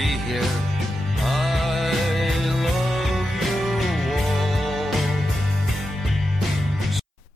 be here. I love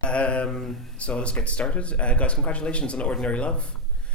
you all. Um, so let's get started, uh, guys. Congratulations on Ordinary Love.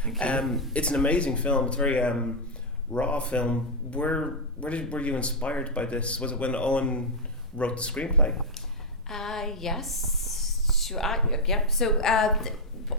Thank you. Um, it's an amazing film. It's a very um, raw film. Where where did were you inspired by this? Was it when Owen wrote the screenplay? Uh, yes. Sure. I, yep. So uh, th-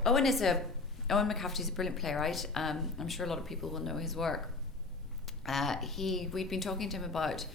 Owen is a Owen McCafferty is a brilliant playwright. Um, I'm sure a lot of people will know his work. Uh, he we'd been talking to him about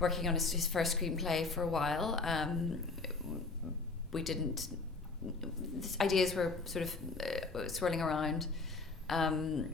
working on his, his first screenplay for a while. Um, we didn't. Ideas were sort of uh, swirling around. Um,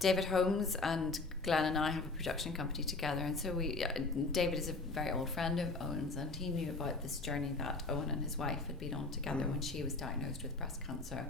David Holmes and Glenn and I have a production company together, and so we. Uh, David is a very old friend of Owen's, and he knew about this journey that Owen and his wife had been on together Mm. when she was diagnosed with breast cancer.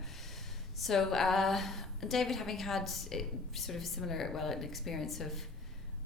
So uh, David, having had uh, sort of a similar, well, an experience of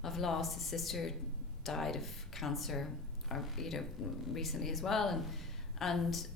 of loss, his sister died of cancer, or, you know, recently as well, and and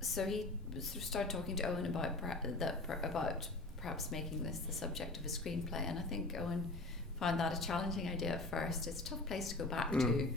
so he sort of started talking to Owen about that about perhaps making this the subject of a screenplay, and I think Owen found that a challenging idea at first. It's a tough place to go back Mm. to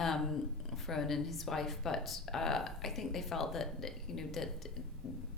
um, for Owen and his wife, but uh, I think they felt that that, you know that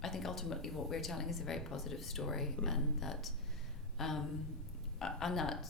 I think ultimately what we're telling is a very positive story, Mm. and that um, and that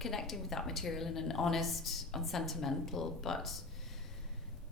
connecting with that material in an honest, unsentimental, but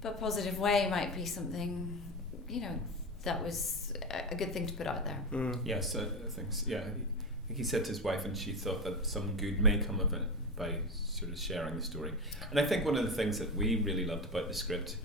but positive way might be something you know that was a- a good thing to put out there. Mm. Yes, I I think s- yeah. I think he said to his wife, and she thought that some good may come of it by sort of sharing the story. And I think one of the things that we really loved about the script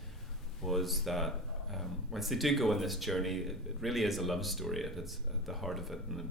was that um, once they do go on this journey, it, it really is a love story at its at the heart of it, and it,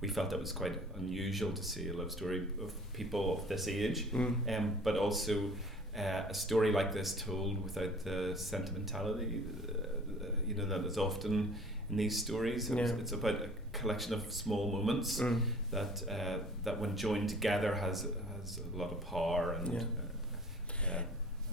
we felt that was quite unusual to see a love story of people of this age, Mm. um, but also uh, a story like this told without the sentimentality, uh, you know, that is often in these stories. It's, Yeah. it's about a collection of small moments Mm. that uh, that when joined together has has a lot of power and Yeah. uh, uh,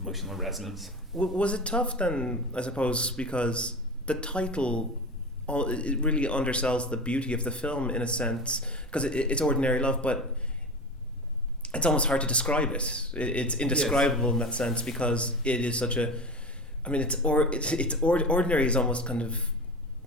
emotional resonance. W- was it tough then? I suppose because the title, all it really undersells the beauty of the film in a sense because it, it's ordinary love, but it's almost hard to describe it. it it's indescribable in that sense because it is such a. I mean, it's or it's, it's or, ordinary is almost kind of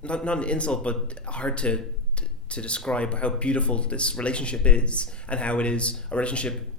not not an insult, but hard to to describe how beautiful this relationship is and how it is a relationship.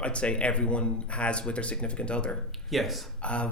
I'd say everyone has with their significant other. Yes. Uh,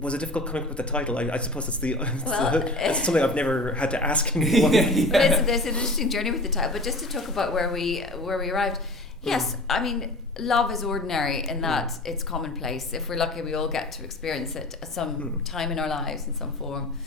was it difficult coming up with the title? I, I suppose that's the Well, that's something I've never had to ask anyone. But it's, there's an interesting journey with the title. But just to talk about where we where we arrived, yes, I mean, love is ordinary in that it's commonplace. If we're lucky, we all get to experience it at some Mm. time in our lives in some form.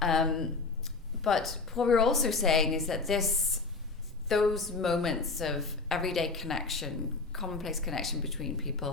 Um, but what we're also saying is that this those moments of everyday connection, commonplace connection between people,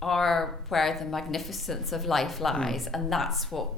are where the magnificence of life lies, and that's what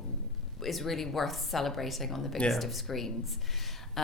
is really worth celebrating on the biggest Yeah. of screens.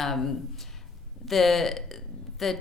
Um, the the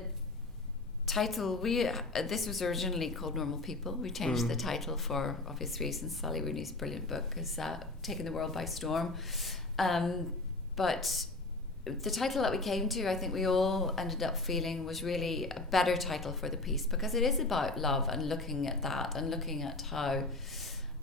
title we uh, this was originally called Normal People. We changed Mm. the title for obvious reasons. Sally Rooney's brilliant book has uh, taken the world by storm. Um, but the title that we came to, I think we all ended up feeling was really a better title for the piece because it is about love and looking at that and looking at how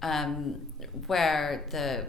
um, where the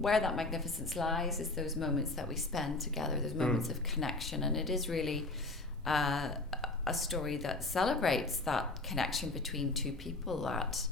where that magnificence lies is those moments that we spend together, those moments of connection, and it is really uh, a story that celebrates that connection between two people that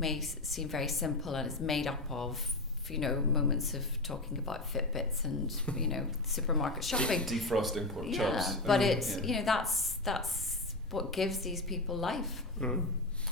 may seem very simple and is made up of you know moments of talking about Fitbits and you know supermarket shopping. De- defrosting pork yeah, chops. but Um, it's yeah. you know that's that's what gives these people life. Mm.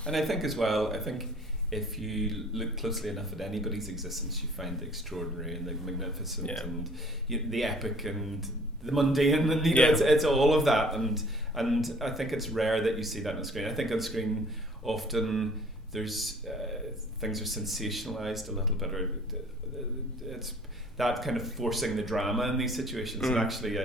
And I think as well, I think if you look closely enough at anybody's existence, you find the extraordinary and the magnificent Yeah. and y- the epic and the mundane, and you know, Yeah. it's, it's all of that. And and I think it's rare that you see that on screen. I think on screen often there's uh, things are sensationalized a little bit, or uh, it's that kind of forcing the drama in these situations. And Mm. actually, uh,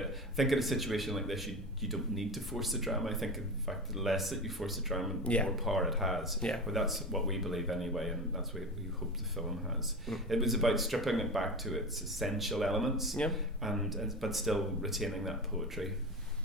I think in a situation like this, you you don't need to force the drama. I think in fact, the less that you force the drama, the Yeah. more power it has. Yeah. Well, that's what we believe anyway, and that's what we hope the film has. Mm. It was about stripping it back to its essential elements, Yeah. and, and but still retaining that poetry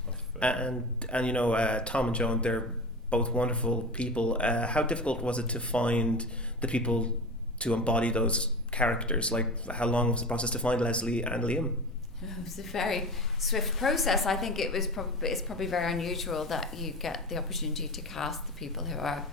of uh, and and you know uh, Tom and Joan, they're both wonderful people. Uh, how difficult was it to find the people to embody those characters? Like, how long was the process to find Lesley and Liam? It was a very swift process. I think it was probably it's probably very unusual that you get the opportunity to cast the people who are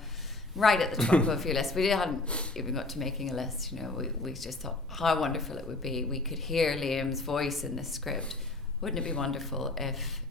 right at the top of your list. We hadn't even got to making a list. You know, we, we just thought how wonderful it would be. We could hear Liam's voice in the script. Wouldn't it be wonderful if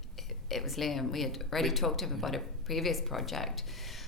it was Liam? We had already talked to him about a previous project,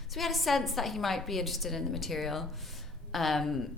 so we had a sense that he might be interested in the material, um,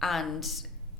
and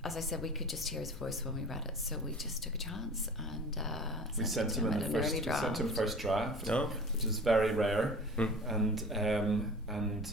as I said, we could just hear his voice when we read it, so we just took a chance and uh, we sent, sent it to him in in the an first early draft. sent him first draft, No. which is very rare, Hmm. and um, and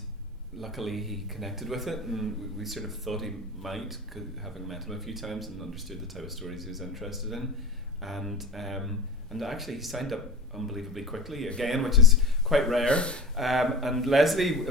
luckily he connected with it, and we, we sort of thought he might, 'cause having met him a few times and understood the type of stories he was interested in, and um, and actually he signed up unbelievably quickly again, which is quite rare. Um, and Lesley,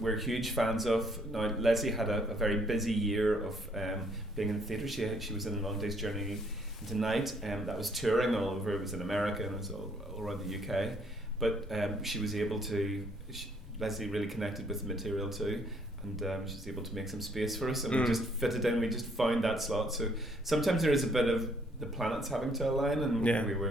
we're huge fans of. Now Lesley had a, a very busy year of um, being in the theatre. She she was in Long Day's Journey tonight. Night, um, that was touring all over. It was in America and it was all, all around the UK. But um, she was able to. She, Lesley really connected with the material too, and um, she was able to make some space for us, and Mm. we just fitted in. We just found that slot. So sometimes there is a bit of the planets having to align, and Yeah. we were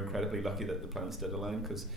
incredibly lucky that the planets did align because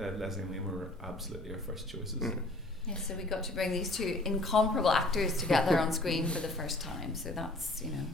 uh, Lesley and Liam were absolutely our first choices. Mm. Yeah, so we got to bring these two incomparable actors together on screen for the first time. So that's you know,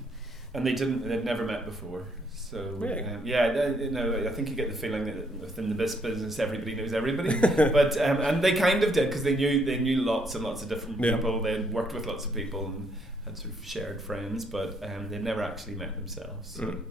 And they didn't. They'd never met before. So Really? um, yeah, they- you know, I think you get the feeling that within the bus- business, everybody knows everybody. but um, and they kind of did because they knew they knew lots and lots of different Yeah. people. They had worked with lots of people and had sort of shared friends, but um, they'd never actually met themselves. So, Mm.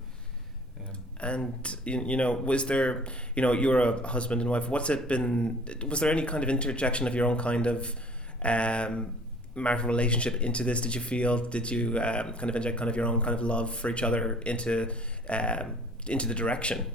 And you, you know, was there, you know, you're a husband and wife. What's it been? Was there any kind of interjection of your own kind of um, marital relationship into this? Did you feel? Did you um, kind of inject kind of your own kind of love for each other into um, into the direction?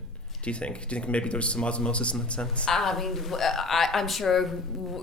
Do you think? Do you think maybe there was some osmosis in that sense? I mean, I, am sure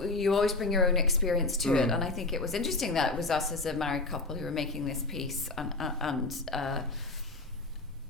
you always bring your own experience to it, Mm. and I think it was interesting that it was us as a married couple who were making this piece, and uh, and uh,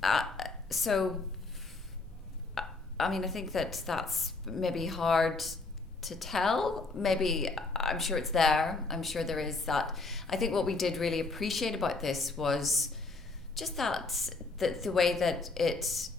uh, so. I- mean, I think that that's maybe hard to tell. Maybe I'm sure it's there. I'm sure there is that. I think what we did really appreciate about this was just that the, the way that it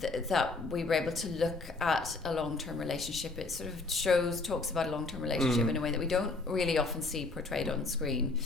th- that we were able to look at a long-term relationship it sort of shows talks about a long-term relationship Mm. in a way that we don't really often see portrayed on screen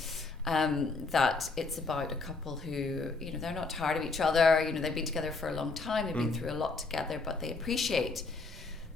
um, that it's about a couple who you know they're not tired of each other. You know they've been together for a long time. They've been Mm. through a lot together but they appreciate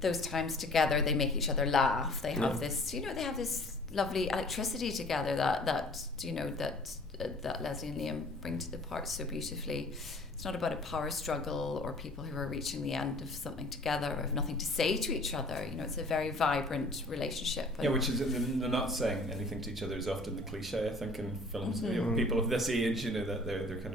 those times together. They make each other laugh. They have Yeah. this you know they have this lovely electricity together that that you know that uh, that Lesley and Liam bring to the part so beautifully it's not about a power struggle or people who are reaching the end of something together or have nothing to say to each other you know it's a very vibrant relationship yeah, which is they're not saying anything to each other is often the cliche I think in films. You know, Mhm. people of this age, you know, that they're they're kind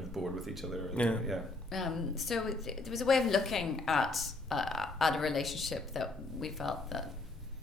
of bored with each other. Yeah. yeah. Um, so it, there was a way of looking at uh, at a relationship that we felt that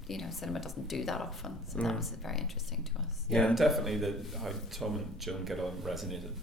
you know cinema doesn't do that often. So Mm. that was very interesting to us. Yeah, Yeah. and definitely that how Tom and Joan get on resonated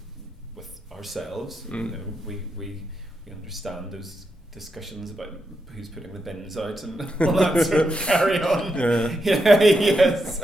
with ourselves. Mm. You know, we, we we understand those discussions about who's putting the bins out and all that sort of carry on. Yeah. Yeah, yes.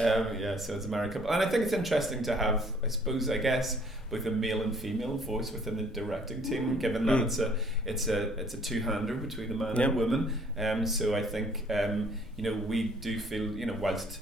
um, yeah, so it's a married couple. And I think it's interesting to have, I suppose, I guess, both a male and female voice within the directing team, given that Mm. it's a it's a it's a two hander between a man and a woman. Um, so I think um, you know we do feel you know whilst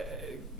uh,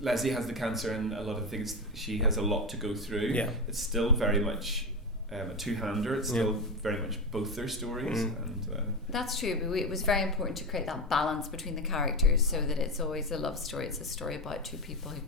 Lesley has the cancer and a lot of things she has a lot to go through. Yeah. It's still very much um, a two hander. It's Yeah. still very much both their stories Mm. and. Uh, That's true, but we, it was very important to create that balance between the characters so that it's always a love story. It's a story about two people who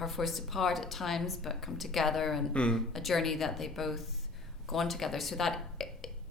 are forced apart at times but come together and Mm. a journey that they both go on together. So that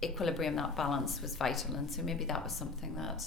equilibrium, that balance was vital. And so maybe that was something that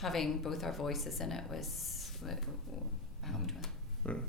having both our voices in it was w- w- helped with. Mm.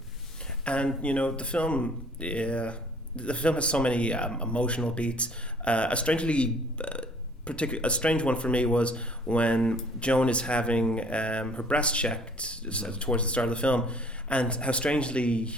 And you know the film, yeah, the film has so many um, emotional beats. Uh, a strangely, uh, particular, a strange one for me was when Joan is having um, her breast checked s- towards the start of the film, and how strangely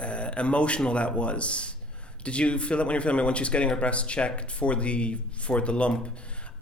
uh, emotional that was. Did you feel that when you're filming when she's getting her breast checked for the for the lump?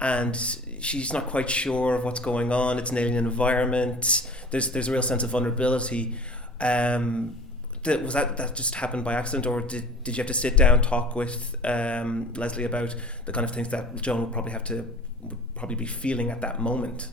And she's not quite sure of what's going on. It's an alien environment. There's there's a real sense of vulnerability. Um, that, was that that just happened by accident, or did, did you have to sit down talk with um, Lesley about the kind of things that Joan would probably have to would probably be feeling at that moment?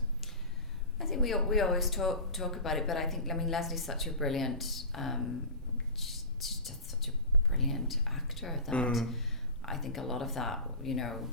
I think we we always talk talk about it, but I think I mean Lesley's such a brilliant, um, she's just such a brilliant actor that Mm. I think a lot of that, you know,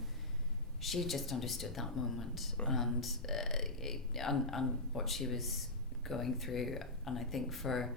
she just understood that moment and uh, and and what she was going through, and I think for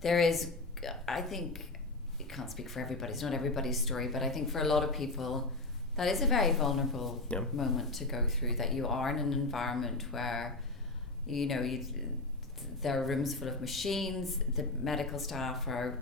there is, I think it can't speak for everybody. It's not everybody's story, but I think for a lot of people, that is a very vulnerable Yeah. moment to go through. That you are in an environment where, you know, you, there are rooms full of machines. The medical staff are,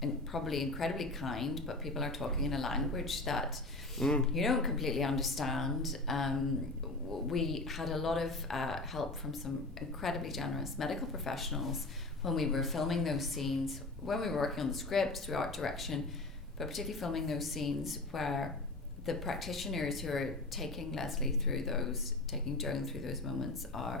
and probably incredibly kind, but people are talking in a language that Mm. you don't completely understand. Um, we had a lot of uh, help from some incredibly generous medical professionals when we were filming those scenes, when we were working on the script through art direction, but particularly filming those scenes where the practitioners who are taking Lesley through those, taking Joan through those moments are,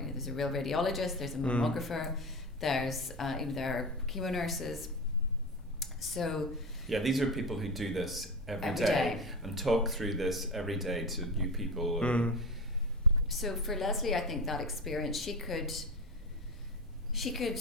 you know, there's a real radiologist, there's a Mm. mammographer, there's, uh, you know, there are chemo nurses. So, Yeah, these are people who do this Every every day, day. and talk through this every day to new people. Mm. so for Lesley, I think that experience, she could, she could,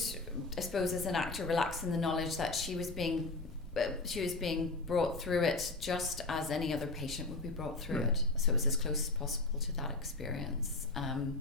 I suppose, as an actor, relax in the knowledge that she was being, uh, she was being brought through it just as any other patient would be brought through Mm. it. So it was as close as possible to that experience, um,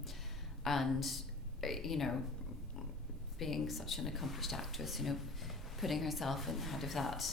and uh, you know, being such an accomplished actress, you know, putting herself in the head of that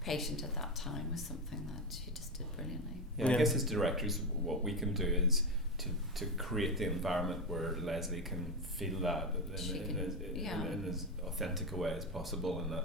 patient at that time was something that she just did brilliantly. Yeah, Yeah. I guess as directors, what we can do is to, to create the environment where Lesley can feel that in, She in, can- as, yeah. in as authentic a way as possible, and that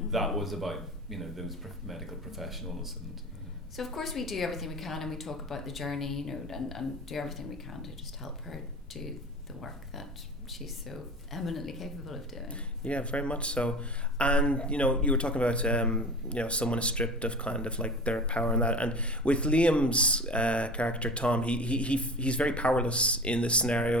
Mhm. that was about you know those prof- medical professionals and. Uh, So of course we do everything we can and we talk about the journey, you know, and, and do everything we can to just help her do the work that she's so eminently capable of doing. Yeah, very much so. And you know, you were talking about um, you know someone is stripped of kind of like their power and that. And with Liam's uh, character Tom, he, he he he's very powerless in this scenario.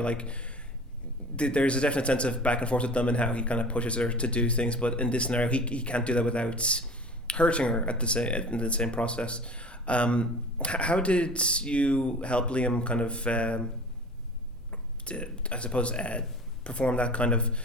Like th- there's a definite sense of back and forth with them and how he kind of pushes her to do things. But in this scenario, he he can't do that without hurting her at the same in the same process. Um, how did you help Liam kind of um, d- I suppose uh, perform that kind of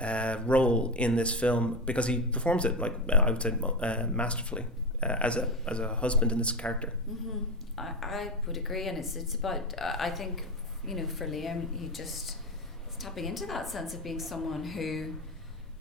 uh, role in this film because he performs it like uh, I would say uh, masterfully uh, as a as a husband in this character. Mm-hmm. I, I would agree, and it's it's about uh, I think you know for Liam he just is tapping into that sense of being someone who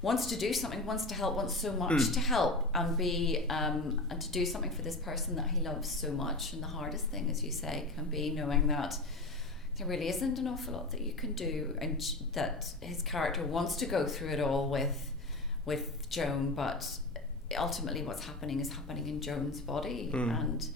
wants to do something, wants to help, wants so much Mm. to help and be um, and to do something for this person that he loves so much. And the hardest thing, as you say, can be knowing that there really isn't an awful lot that you can do, and that his character wants to go through it all with with Joan, but ultimately what's happening is happening in Joan's body Mm. and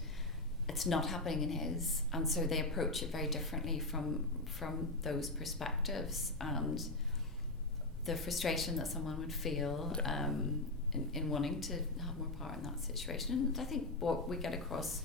it's not happening in his and so they approach it very differently from from those perspectives and the frustration that someone would feel um, in, in wanting to have more power in that situation and I think what we get across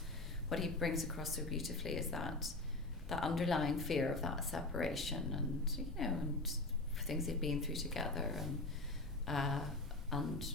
what he brings across so beautifully is that that underlying fear of that separation and you know and things they've been through together and uh, and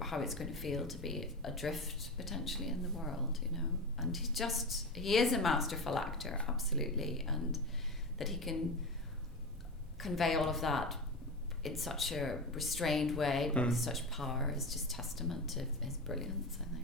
how it's going to feel to be adrift potentially in the world, you know. And he's just he is a masterful actor, absolutely, and that he can convey all of that in such a restrained way, but with Mm. such power is just testament to his brilliance, I think.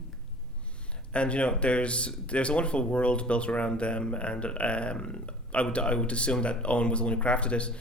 And you know, there's there's a wonderful world built around them, and um, I would I would assume that Owen was the one who crafted it.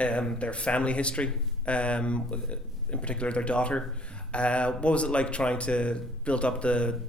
Um, their family history, um, in particular their daughter. Uh, what was it like trying to build up the,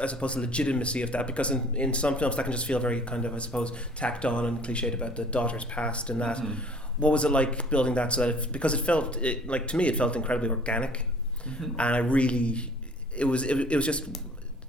I suppose, the legitimacy of that? Because in, in some films that can just feel very kind of, I suppose, tacked on and cliched about the daughter's past and that. Mhm. What was it like building that so that it, because it felt it, like to me it felt incredibly organic Mhm. and I really it was it, it was just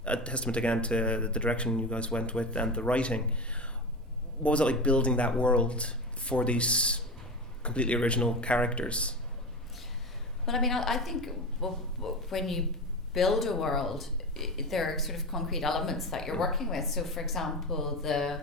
a testament again to the direction you guys went with and the writing. What was it like building that world for these completely original characters? Well, I mean, I, I think w- w- when you build a world, there are sort of concrete elements that you're working with. So, for example, the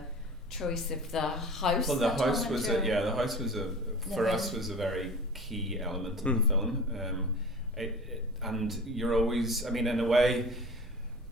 choice of the house. Well, the that house was a, yeah, the house was a for Living. us was a very key element in Mm. the film. Um, it, it, and you're always, I mean, in a way,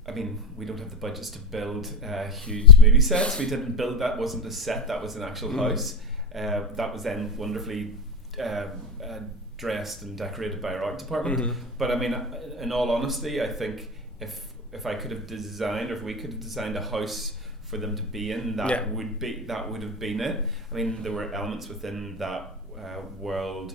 I mean, we don't have the budgets to build uh, huge movie sets. We didn't build that. wasn't a set. That was an actual Mm. house. Uh, that was then wonderfully um uh, dressed and decorated by our art department. Mhm. But I mean, in all honesty, I think if if I could have designed, or if we could have designed a house for them to be in, that Yeah. would be that would have been it. I mean, there were elements within that uh, world.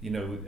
You know,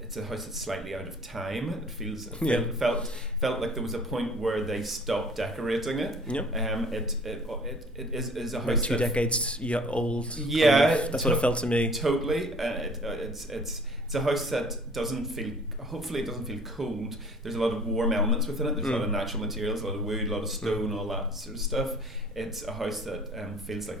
it's a house that's slightly out of time. It feels it Yeah. felt, felt felt like there was a point where they stopped decorating it. Yep. Um, it it it, it is, is a house two that decades old. kind Yeah, of. that's what it felt to me. Totally, uh, it, uh, it's it's it's a house that doesn't feel. Hopefully, it doesn't feel cold. There's a lot of warm elements within it. There's a lot Mm. of natural materials, a lot of wood, a lot of stone, all that sort of stuff. It's a house that um, feels like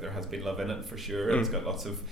there has been love in it for sure. Mm. It's got lots of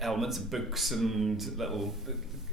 elements, books, and little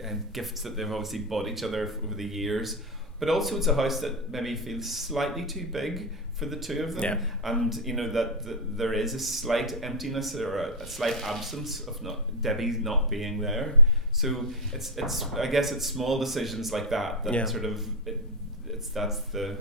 uh, gifts that they've obviously bought each other over the years. But also, it's a house that maybe feels slightly too big for the two of them Yeah. and you know that, that there is a slight emptiness or a, a slight absence of not Debbie not being there. So it's it's I guess it's small decisions like that that Yeah. sort of it, it's that's the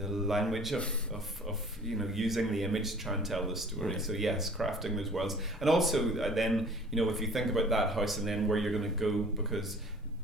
the language of, of, of you know using the image to try and tell the story. Mm. So yes, crafting those worlds, and also uh, then you know if you think about that house and then where you're going to go because.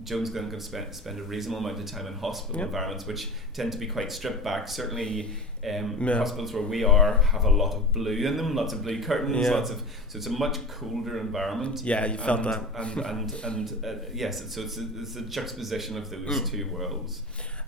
Joan's going to spend, spend a reasonable amount of time in hospital Yep. environments, which tend to be quite stripped back. Certainly, um, Yeah. hospitals where we are have a lot of blue in them, lots of blue curtains, Yeah. lots of so it's a much colder environment. Yeah, you felt and, that. and and and uh, yes, so it's a, it's a juxtaposition of those Mm. two worlds.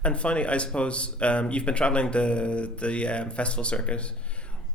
And finally, I suppose um, you've been traveling the the um, festival circuit.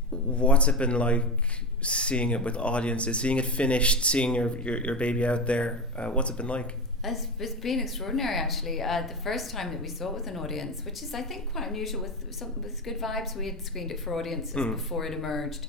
What's it been like seeing it with audiences, seeing it finished, seeing your your, your baby out there? Uh, what's it been like? It's, it's been extraordinary actually. Uh, the first time that we saw it with an audience, which is I think quite unusual with some with Good Vibes, we had screened it for audiences Mm. before it emerged,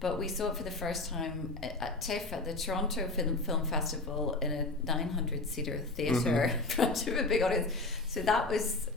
but we saw it for the first time at, at TIFF at the Toronto Film Film Festival in a 900 seater theater in front of a big audience. So that was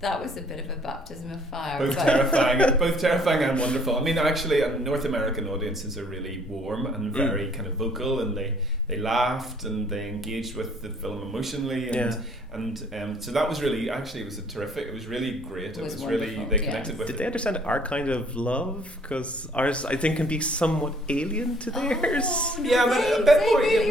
that was a bit of a baptism of fire. Both terrifying, both terrifying and wonderful. I mean, actually, uh, North American audiences are really warm and Mm. very kind of vocal, and they they laughed and they engaged with the film emotionally, and Yeah. and um, so that was really actually it was a terrific. It was really great. It, It was was, really they connected yes. with Did it. they understand our kind of love? Because ours, I think, can be somewhat alien to theirs. Oh, no, yeah, but a bit more, really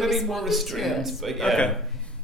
maybe more restrained. But yeah, Okay.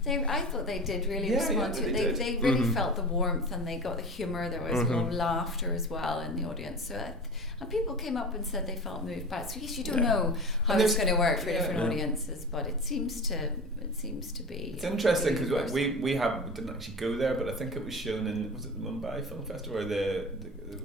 They, I thought they did really Yeah, respond yeah, to it. they They, they really Mhm. felt the warmth and they got the humour. There was a lot of Mhm. laughter as well in the audience. So, I- and people came up and said they felt moved by it. So yes, you don't Yeah. know how it's going to work for yeah. different Yeah. audiences, but it seems to it seems to be. It's interesting because universal. we we have we didn't actually go there, but I think it was shown in was it the Mumbai Film Festival or the,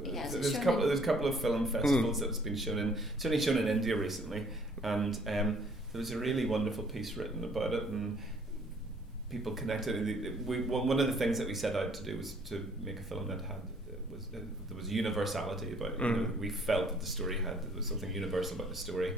the Yes, it's there's a couple in- there's a couple of film festivals that's been shown in certainly shown in India recently, and um, there was a really wonderful piece written about it and. People connected. and the- We, one one of the things that we set out to do was to make a film that had was uh, there was universality about. it. You know, Mm. we felt that the story had there was something universal about the story,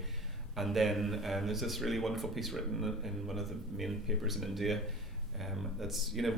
and then um, there's this really wonderful piece written in one of the main papers in India. Um, that's you know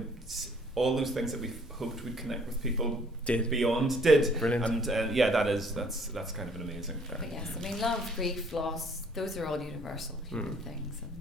all those things that we hoped would connect with people Did beyond did, brilliant. and uh, yeah, that is that's that's kind of an amazing. But yes, I mean, love, grief, loss, those are all universal human Mm. things, and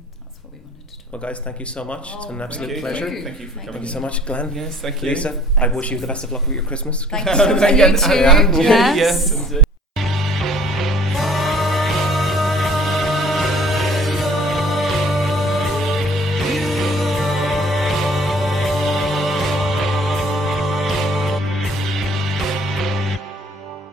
well, guys, thank you so much. it's Oh, been an oh, absolute you. pleasure. you. Thank you for Thank coming. Thank you so much, Glenn. Yes, thank you. Lisa, I wish you the best of luck with your Christmas. Thank you so much. Thank You you. too. Yes. yes. and,